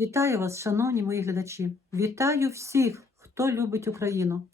Вітаю вас, шановні мої глядачі. Вітаю всіх, хто любить Україну,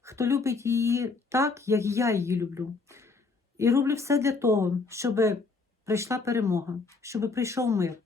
хто любить її так, як я її люблю. І роблю все для того, щоб прийшла перемога, щоб прийшов мир,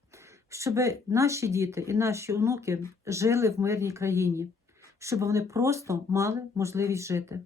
щоб наші діти і наші онуки жили в мирній країні, щоб вони просто мали можливість жити.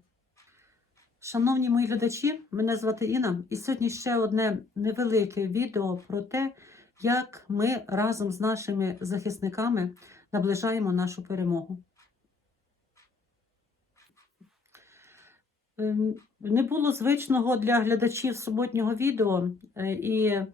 Шановні мої глядачі, мене звати Інна, і сьогодні ще одне невелике відео про те, як ми разом з нашими захисниками наближаємо нашу перемогу. Ем, Не було звичного для глядачів суботнього відео, е, і е,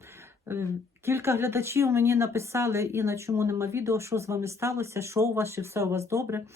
кілька глядачів мені написали, Інна, чому нема відео, що з вами сталося, що у вас, чи все у вас добре.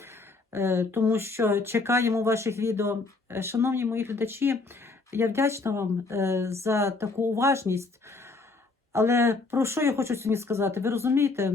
Е, Тому що чекаємо ваших відео. Шановні мої глядачі, я вдячна вам за таку уважність. Але про що я хочу сьогодні сказати? Ви розумієте,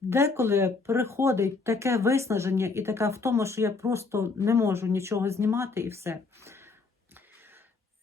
деколи приходить таке виснаження і така втома, що я просто не можу нічого знімати і все.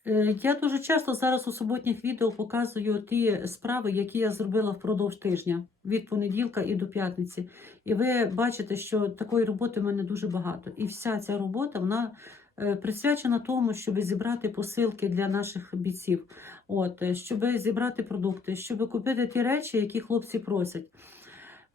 Е, Я дуже часто зараз у суботніх відео показую ті справи, які я зробила впродовж тижня від понеділка і до п'ятниці. І ви бачите, що такої роботи в мене дуже багато. І вся ця робота вона присвячена тому, щоб зібрати посилки для наших бійців, от, е, щоб зібрати продукти, щоб купити ті речі, які хлопці просять.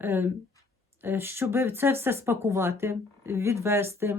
Е, е, Щоб це все спакувати, відвести,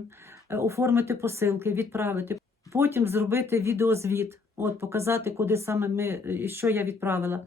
е, оформити посилки, відправити. Потім зробити відеозвіт, от, показати, куди саме ми, е, що я відправила.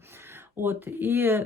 От, і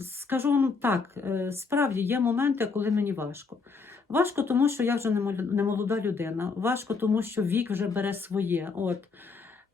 скажу вам так, е, справді є моменти, коли мені важко. Важко, тому що я вже не молода людина. Важко, тому що вік вже бере своє. От.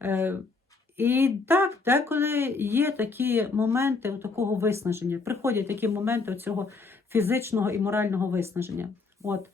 Е, І так, деколи є такі моменти такого виснаження. Приходять такі моменти цього фізичного і морального виснаження. От.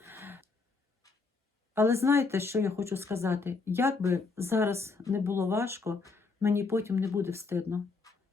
Але знаєте, що я хочу сказати? Як би зараз не було важко, мені потім не буде встидно.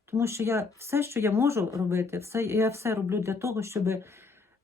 Тому що я все, що я можу робити, все, я все роблю для того, щоб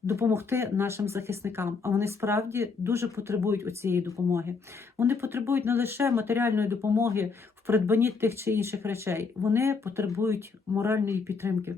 допомогти нашим захисникам. А вони справді дуже потребують цієї допомоги. Вони потребують не лише матеріальної допомоги в придбанні тих чи інших речей, вони потребують моральної підтримки.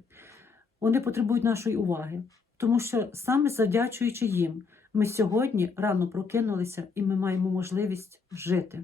Вони потребують нашої уваги. Тому що саме завдячуючи їм, ми сьогодні рано прокинулися і ми маємо можливість жити.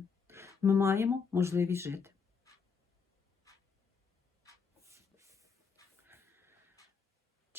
Ми маємо можливість жити.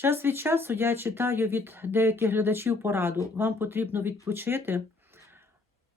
Час від часу я читаю від деяких глядачів пораду. Вам потрібно відпочити,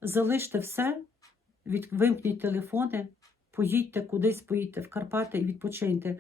залиште все, від... вимкніть телефони, поїдьте кудись, поїдьте в Карпати і відпочиньте.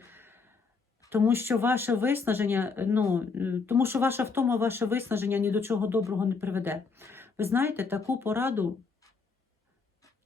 Тому що ваше виснаження, ну, тому що ваша втома, ваше виснаження ні до чого доброго не приведе. Ви знаєте, таку пораду,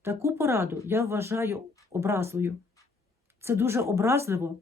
таку пораду я вважаю образливою. Це дуже образливо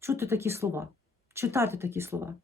чути такі слова, читати такі слова.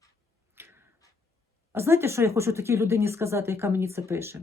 А знаєте, що я хочу такій людині сказати, яка мені це пише?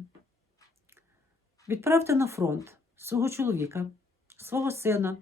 Відправте на фронт свого чоловіка, свого сина,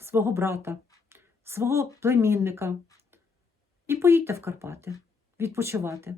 свого брата, свого племінника і поїдьте в Карпати відпочивати.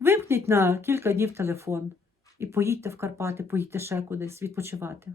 Вимкніть на кілька днів телефон і поїдьте в Карпати, поїдьте ще кудись відпочивати.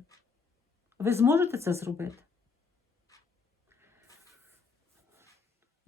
Ви зможете це зробити?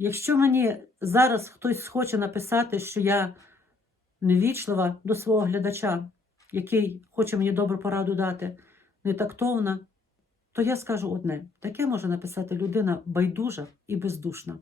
Якщо мені зараз хтось хоче написати, що я невічлива до свого глядача, який хоче мені добру пораду дати, нетактовна, то я скажу одне: таке може написати людина байдужа і бездушна.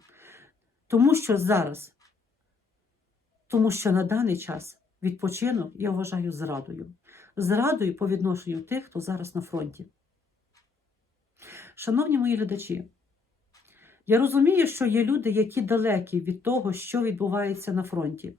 Тому що зараз, тому що на даний час відпочинок я вважаю зрадою. Зрадою по відношенню тих, хто зараз на фронті. Шановні мої глядачі, я розумію, що є люди, які далекі від того, що відбувається на фронті.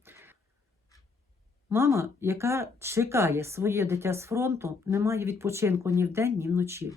Мама, яка чекає своє дитя з фронту, не має відпочинку ні вдень, ні вночі.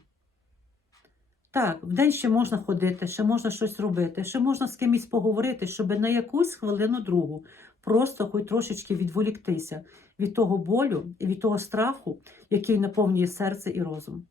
Так, вдень ще можна ходити, ще можна щось робити, ще можна з кимось поговорити, щоб на якусь хвилину другу просто хоч трошечки відволіктися від того болю і від того страху, який наповнює серце і розум.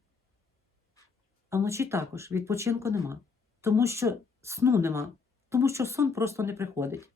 А вночі також відпочинку нема, тому що сну нема, тому що сон просто не приходить.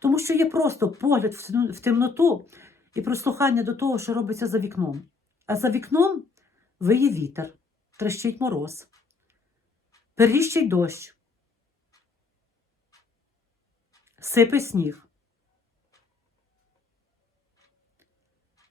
Тому що є просто погляд в темноту і прислухання до того, що робиться за вікном. А за вікном виє вітер, трещить мороз, періщить дощ. сипе сніг.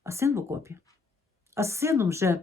А син в окопі. А з сином вже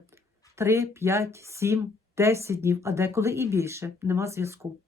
3, 5, 7, 10 днів, а деколи і більше нема зв'язку.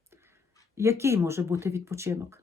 Який може бути відпочинок?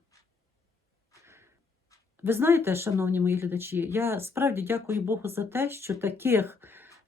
Ви знаєте, шановні мої глядачі, я справді дякую Богу за те, що таких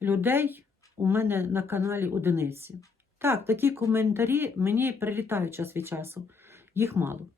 людей у мене на каналі одиниці. Так, такі коментарі мені прилітають час від часу. Їх мало.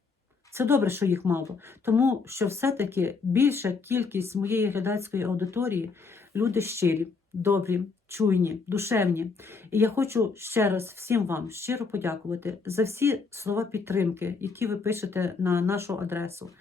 Це добре, що їх мало, тому що все-таки більша кількість моєї глядацької аудиторії люди щирі, добрі, чуйні, душевні. І я хочу ще раз всім вам щиро подякувати за всі слова підтримки, які ви пишете на нашу адресу,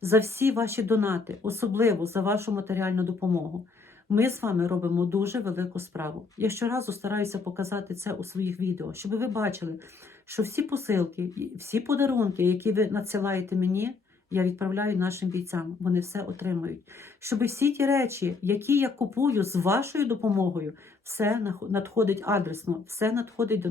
за всі ваші донати, особливо за вашу матеріальну допомогу. Ми з вами робимо дуже велику справу. Я щоразу стараюся показати це у своїх відео, щоб ви бачили, що всі посилки, всі подарунки, які ви надсилаєте мені, я відправляю нашим бійцям. Вони все отримують. Щоб всі ті речі, які я купую з вашою допомогою, все надходить адресно, все надходить до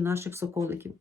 наших соколиків.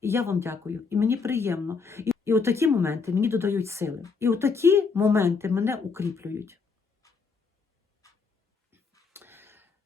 І я вам дякую. І мені приємно. І, і от такі моменти мені додають сили. І от такі моменти мене укріплюють.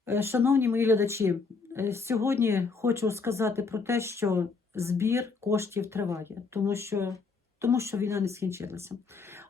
Е, Шановні мої глядачі, е, сьогодні хочу сказати про те, що збір коштів триває, тому що, тому що війна не скінчилася.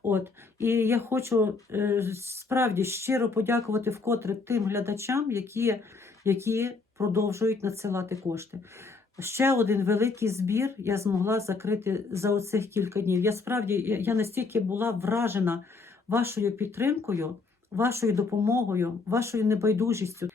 От і я хочу е, справді щиро подякувати вкотре тим глядачам, які, які продовжують надсилати кошти. Ще один великий збір я змогла закрити за оцих кілька днів. Я справді я, настільки була вражена вашою підтримкою, вашою допомогою, вашою небайдужістю.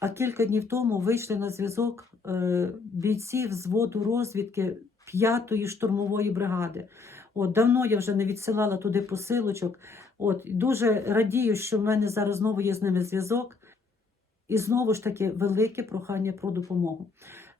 А кілька днів тому вийшли на зв'язок е, бійці взводу розвідки 5-ї штурмової бригади. От давно я вже не відсилала туди посилочок. От дуже радію, що в мене зараз знову є з ними зв'язок. І знову ж таки велике прохання про допомогу.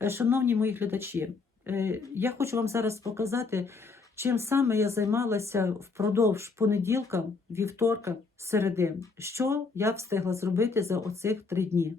Е, Шановні мої глядачі, е, я хочу вам зараз показати, чим саме я займалася впродовж понеділка, вівторка, середи. Що я встигла зробити за оцих три дні.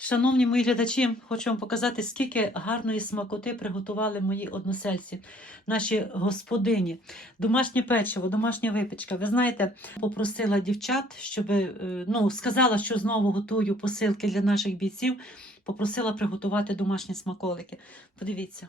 Шановні мої глядачі, хочу вам показати, скільки гарної смакоти приготували мої односельці, наші господині. Домашнє печиво, домашня випічка. Ви знаєте, попросила дівчат, щоб е, ну, сказала, що знову готую посилки для наших бійців. Попросила приготувати домашні смаколики. Подивіться: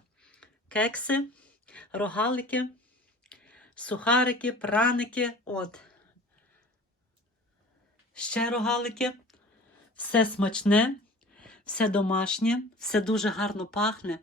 кекси, рогалики, сухарики, праники. От. Ще рогалики. Все смачне. Все домашнє, все дуже гарно пахне.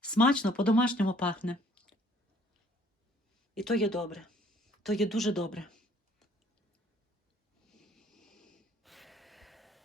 Смачно, по-домашньому пахне. І то є добре. То є дуже добре.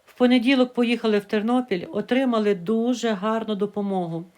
В понеділок поїхали в Тернопіль, отримали дуже гарну допомогу.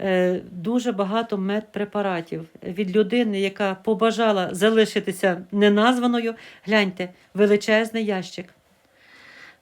Е, Дуже багато медпрепаратів від людини, яка побажала залишитися неназваною. Гляньте, величезний ящик.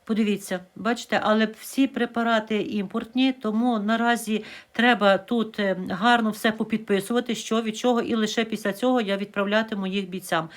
Подивіться, бачите, але всі препарати імпортні, тому наразі треба тут е, гарно все попідписувати, що від чого, і лише після цього я відправлятиму їх бійцям.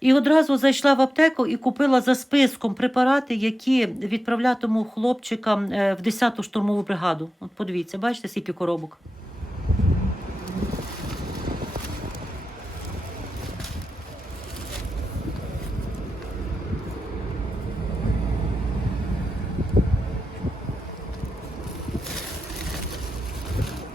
І одразу зайшла в аптеку і купила за списком препарати, які відправлятиму хлопчикам е, в 10-ту штурмову бригаду. От подивіться, бачите, скільки коробок.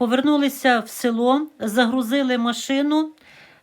Повернулися в село, загрузили машину,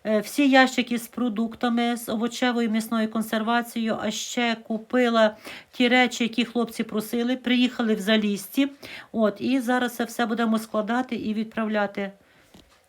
е, всі ящики з продуктами, з овочевою м'ясною консервацією, а ще купила ті речі, які хлопці просили. Приїхали в Залісті. От, і зараз це все будемо складати і відправляти,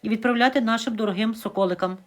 і відправляти нашим дорогим соколикам.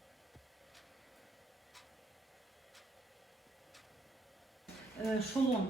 Е, Шолом.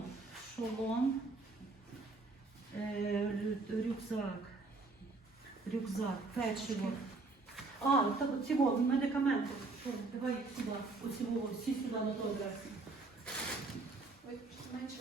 Шолом. Рюкзак. Рюкзак, печиво. А, так цього, медикаменти. Що, давай їх сюди, оцього, всі сюди на ту адресу. Ой, менше,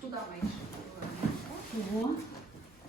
туди менше. Ого.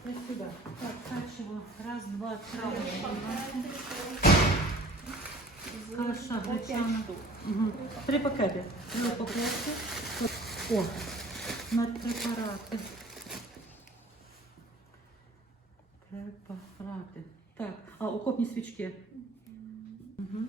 Ось сюди. Так, печиво. Раз, два, три. Каша, гречана. Угу. Три пакети. Три пакети. О, на препарати. Препарати. Так, а окопні свічки. Угу.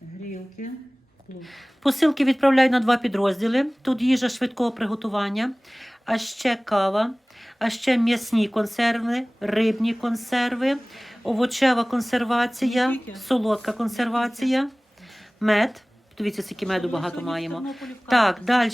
Грілки. Посилки відправляю на два підрозділи. Тут їжа швидкого приготування, а ще кава, а ще м'ясні консерви, рибні консерви, овочева консервація, солодка консервація, мед. Дивіться, скільки меду багато маємо. Так, далі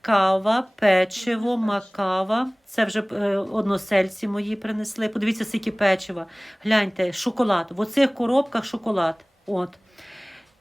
кава, печиво, макава. Це вже е, односельці мої принесли. Подивіться, скільки печива. Гляньте, шоколад. В оцих коробках шоколад. От.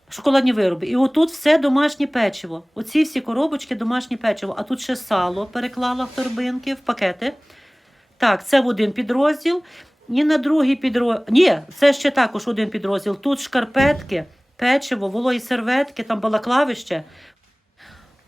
Шоколадні вироби. І отут все домашнє печиво. Оці всі коробочки домашнє печиво. А тут ще сало переклала в торбинки, в пакети. Так, це в один підрозділ. І на другий підрозділ. Ні, це ще також один підрозділ. Тут шкарпетки, печиво, вологі серветки, там балаклави ще.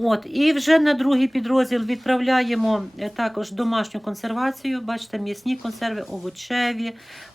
От, і вже на другий підрозділ відправляємо е, також домашню консервацію. Бачите, м'ясні консерви, овочеві,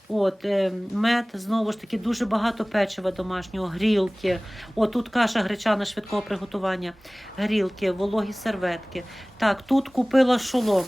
от, е, мед, знову ж таки, дуже багато печива домашнього, грілки. От тут каша гречана швидкого приготування, грілки, вологі серветки. Так, тут купила шолом.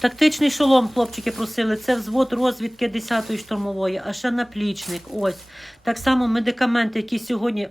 Тактичний шолом, хлопчики просили, це взвод розвідки 10-ї штурмової, а ще наплічник. Ось. Так само медикаменти, які сьогодні,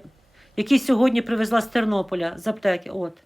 які сьогодні привезла з Тернополя з аптеки. От.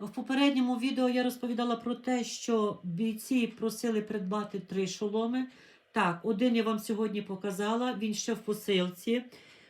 В попередньому відео я розповідала про те, що бійці просили придбати три шоломи. Так, один я вам сьогодні показала, він ще в посилці.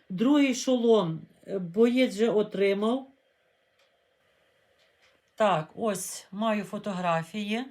Другий шолом е, боєць вже отримав. Так, ось маю фотографії.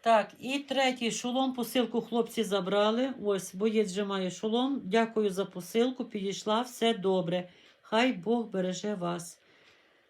Так, і третій шолом. Посилку хлопці забрали. Ось, боєць вже має шолом. Дякую за посилку. Підійшла, все добре. Хай Бог береже вас.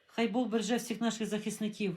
Хай Бог береже всіх наших захисників.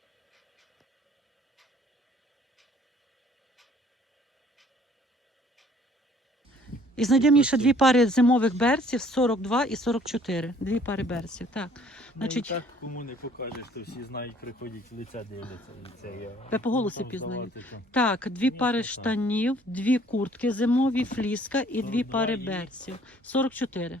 І знайдемо ще дві пари зимових берців 42 і 44. Дві пари берців. Так. Значить- Значить... так кому не покажеш, то всі знають, приходять, лиця дивляться. Лиця. Я... Ви по здавати там. Так, дві Ні, пари ну так. штанів, дві куртки зимові, фліска і дві пари берців. 44.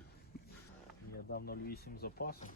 Я дам 0,8 запасу.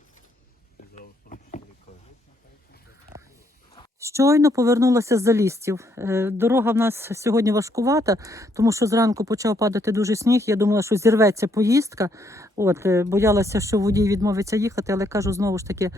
Ти за 44 кажу. Щойно повернулася з залістів. Е, Дорога в нас сьогодні важкувата, тому що зранку почав падати дуже сніг. Я думала, що зірветься поїздка. От, е, боялася, що водій відмовиться їхати, але кажу знову ж таки,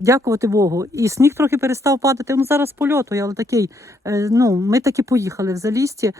дякувати Богу. І сніг трохи перестав падати. Ну зараз польоту, але такий. е, Ну, ми таки поїхали в залісті.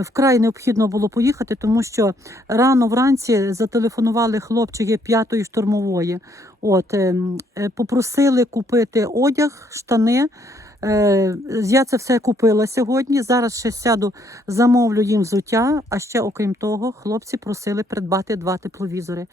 Вкрай необхідно було поїхати, тому що рано вранці зателефонували хлопчики п'ятої штурмової. От, ем, попросили купити одяг, штани. Е, Я це все купила сьогодні. Зараз ще сяду, замовлю їм взуття. А ще, окрім того, хлопці просили придбати два тепловізори.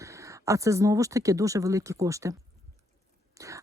А це знову ж таки дуже великі кошти.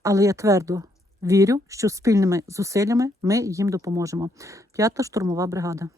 Але я твердо вірю, що спільними зусиллями ми їм допоможемо. П'ята штурмова бригада.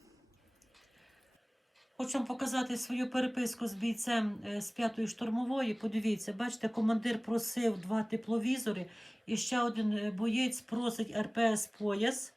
Хочу вам показати свою переписку з бійцем е, з п'ятої штурмової. Подивіться, бачите, командир просив два тепловізори, і ще один е, боєць просить РПС пояс.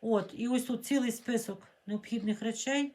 От, і ось тут цілий список необхідних речей.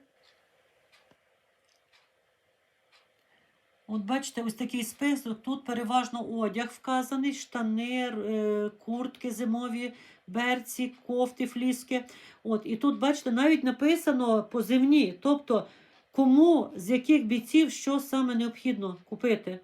От бачите, ось такий список. Тут переважно одяг вказаний, штани, е, куртки зимові, берці, кофти, фліски. От, і тут, бачите, навіть написано позивні. Тобто, кому з яких бійців що саме необхідно купити.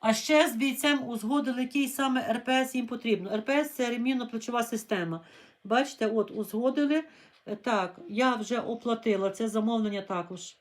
А ще з бійцем узгодили, який саме РПС їм потрібно. РПС це ремінно-плечова система. Бачите, от узгодили. Е, Так, я вже оплатила це замовлення також.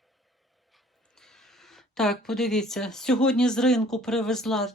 Так, подивіться, сьогодні з ринку привезла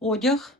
одяг.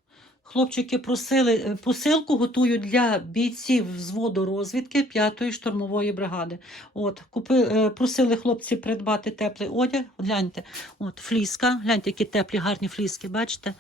Хлопчики просили е, посилку готую для бійців взводу розвідки 5-ї штурмової бригади. От, купи, е, просили хлопці придбати теплий одяг. Гляньте, от фліска, гляньте, які теплі, гарні фліски, бачите?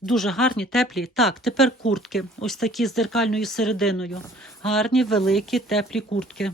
Дуже гарні, теплі. Так, тепер куртки. Ось такі з дзеркальною серединою. Гарні, великі, теплі куртки.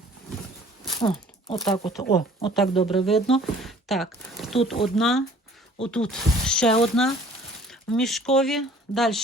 О, отак от, о, отак добре видно. Так, тут одна, отут ще одна в мішкові. Далі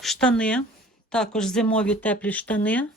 штани, також зимові теплі штани.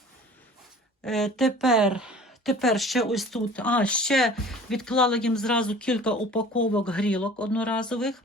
Е, тепер, тепер ще ось тут. А, ще відклала їм зразу кілька упаковок грілок одноразових.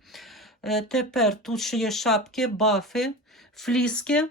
Е, тепер тут ще є шапки, бафи, фліски.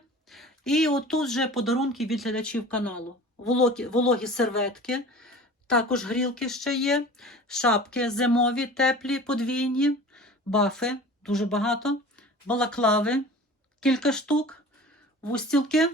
І отут вже подарунки від глядачів каналу. Вологі, вологі серветки, також грілки ще є, шапки зимові, теплі, подвійні, бафи, дуже багато, балаклави, кілька штук, вустілки.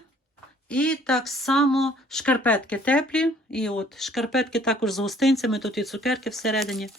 І так само шкарпетки теплі. І от шкарпетки також з гостинцями, тут і цукерки всередині.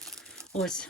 Ось.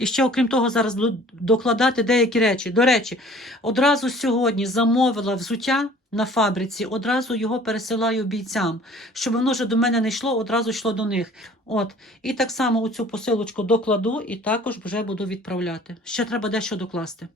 І ще, окрім того, зараз буду докладати деякі речі. До речі, одразу сьогодні замовила взуття на фабриці, одразу його пересилаю бійцям, щоб воно вже до мене не йшло, одразу йшло до них. От. І так само оцю посилочку докладу і також вже буду відправляти. Ще треба дещо докласти.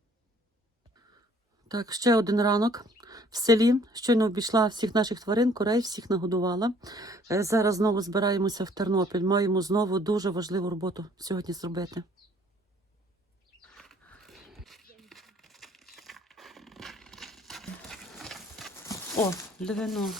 Так, ще один ранок в селі. Щойно обійшла всіх наших тварин, корей, всіх нагодувала. Е, Зараз знову збираємося в Тернопіль. Маємо знову дуже важливу роботу сьогодні зробити. О, дивино.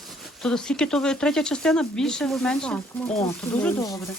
То скільки то ви третя частина? Більше, Може, менше? так, О, то дуже менше. добре.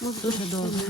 Може, Дуже добре.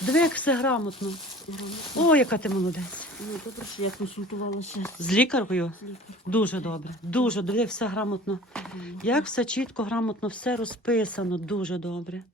Диви, як все грамотно. О, яка ти молодець. Ну, добре, що я консультувалася З лікаркою? з лікарем. Дуже добре. Дуже диви, все грамотно. Як все чітко, грамотно, все розписано, дуже добре.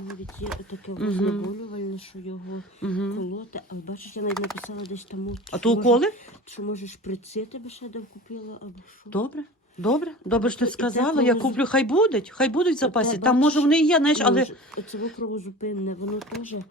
Навіть є таке знеболювальне, що його Угу. колоти, але бачиш, я навіть написала десь тому. А то уколи? Що може шприци тебе ще де купила, або що. Добре. Добре, добре, що ти сказала. Я куплю, хай будуть, хай будуть в запасі. Там може вони і є, знаєш, але Може, Це кровозупинне, воно теж е,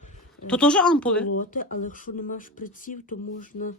то теж ампули. колоти, але якщо нема шприців, то можна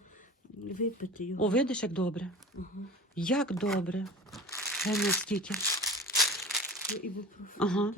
випити його. О, видиш, як добре. Ага. Як добре. Глянь, наскільки. Ну, Ага.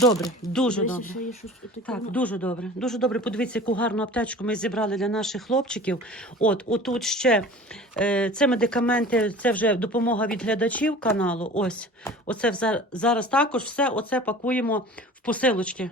Добре, дуже Дивися, добре. ще є щось таке, Так, ну, дуже добре. Дуже добре. Подивіться, яку гарну аптечку ми зібрали для наших хлопчиків. От, отут ще е, це медикаменти, це вже допомога від глядачів каналу. Ось, оце вза- зараз також все оце пакуємо в посилочки.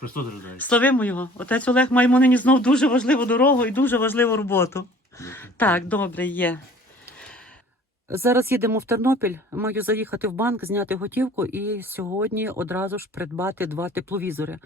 Христос. Славимо його. Отець Олег маємо нині знов дуже важливу дорогу і дуже важливу роботу. Так, добре, є. Зараз їдемо в Тернопіль. Маю заїхати в банк, зняти готівку і сьогодні одразу ж придбати два тепловізори.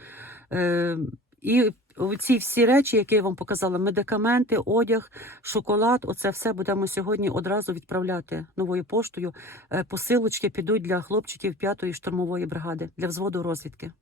Е, і ці всі речі, які я вам показала: медикаменти, одяг, шоколад оце все будемо сьогодні одразу відправляти новою поштою. Е, посилочки підуть для хлопчиків 5-ї штурмової бригади для взводу розвідки.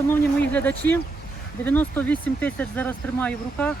Шановні мої глядачі, 98 тисяч зараз тримаю в руках.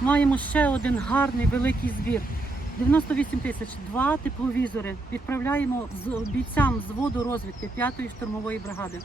Маємо ще один гарний великий збір. 98 тисяч, два тепловізори. Відправляємо з бійцям з воду розвідки 5-ї штурмової бригади.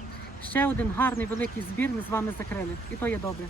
Ще один гарний великий збір ми з вами закрили. І то є добре.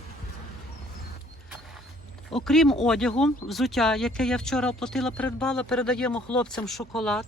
Окрім одягу, взуття, яке я вчора оплатила, придбала, передаємо хлопцям шоколад.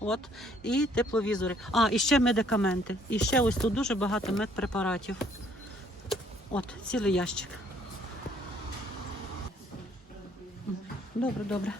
От, і тепловізори. А, і ще медикаменти. І ще ось тут дуже багато медпрепаратів. От, цілий ящик. Добре, добре.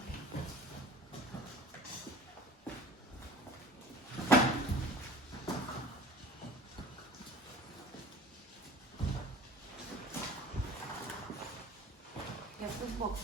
Я тут бокс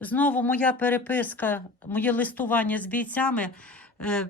Знову моя переписка, моє листування з бійцями. Е,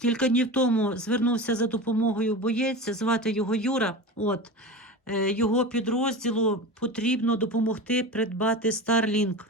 Кілька днів тому звернувся за допомогою боєць, звати його Юра. От е, його підрозділу потрібно допомогти придбати Starlink.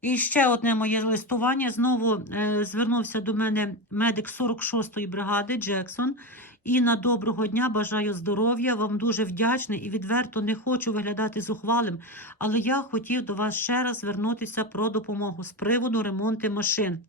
І ще одне моє листування. Знову е, звернувся до мене медик 46-ї бригади Джексон. Інна, доброго дня, бажаю здоров'я. Вам дуже вдячний і відверто не хочу виглядати зухвалим, але я хотів до вас ще раз звернутися про допомогу з приводу ремонту машин.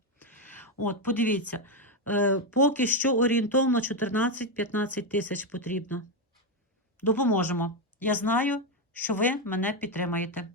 От, подивіться, е, поки що орієнтовно 14-15 тисяч потрібно. Допоможемо. Я знаю, що ви мене підтримаєте.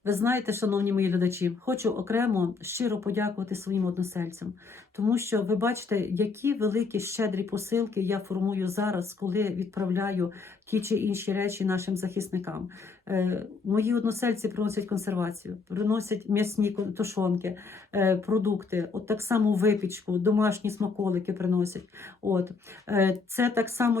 Ви знаєте, шановні мої глядачі, хочу окремо щиро подякувати своїм односельцям, тому що ви бачите, які великі щедрі посилки я формую зараз, коли відправляю ті чи інші речі нашим захисникам. Е, мої односельці приносять консервацію, приносять м'ясні тушонки, е, продукти, от так само випічку, домашні смаколики приносять. От е, це так само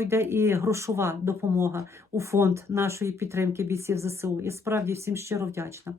йде і грошова допомога у фонд нашої підтримки бійців ЗСУ. І справді всім щиро вдячна.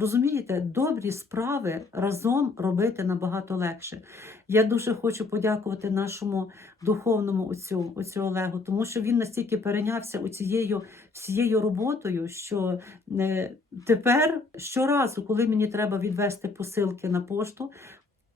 Розумієте, добрі справи разом робити набагато легше. Я дуже хочу подякувати нашому духовному отцю, отцю Олегу, тому що він настільки перейнявся цією всією роботою, що е, тепер щоразу, коли мені треба відвести посилки на пошту,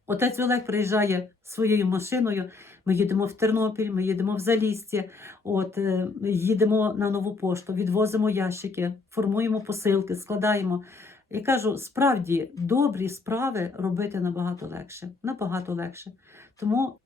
отець Олег приїжджає своєю машиною. Ми їдемо в Тернопіль, ми їдемо в Залісті, от е, їдемо на нову пошту, відвозимо ящики, формуємо посилки, складаємо. Я кажу, справді добрі справи робити набагато легше. Набагато легше. Тому,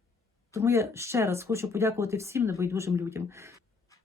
тому я ще раз хочу подякувати всім небайдужим людям.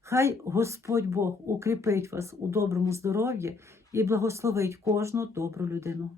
Хай Господь Бог укріпить вас у доброму здоров'ї і благословить кожну добру людину.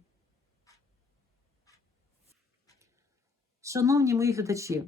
Шановні мої глядачі,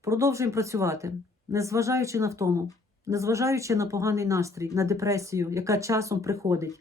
продовжуємо працювати, незважаючи на втому, незважаючи на поганий настрій, на депресію, яка часом приходить.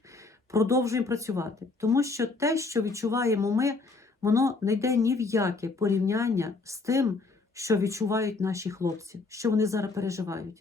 Продовжуємо працювати, тому що те, що відчуваємо ми, воно не йде ні в яке порівняння з тим, що відчувають наші хлопці, що вони зараз переживають.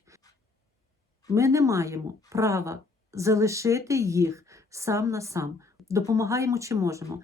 Ми не маємо права залишити їх сам на сам. Допомагаємо чи можемо.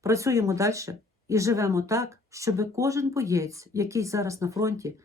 Працюємо далі і живемо так, щоб кожен боєць, який зараз на фронті,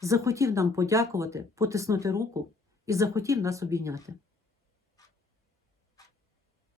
захотів нам подякувати, потиснути руку і захотів нас обійняти.